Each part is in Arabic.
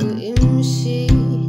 Bu imşi şey...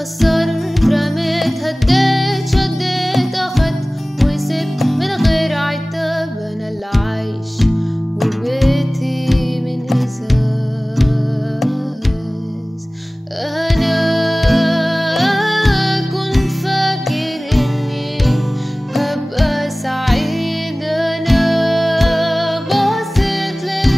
cause so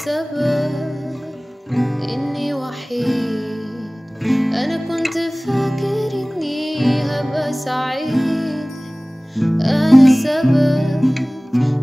السبب إني وحيد. أنا كنت فاكر إني هبقى سعيد. أنا السبب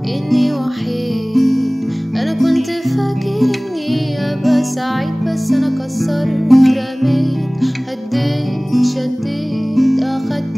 إني وحيد. أنا كنت فاكر إني هبقى سعيد بس أنا كسرت رميت هديت شديت أخدت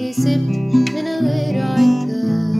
وسبت من غير عتاب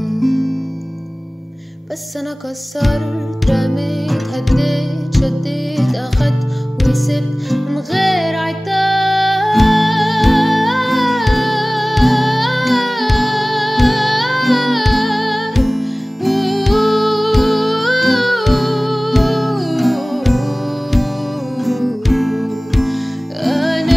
بس أنا كسرت رميت proteger.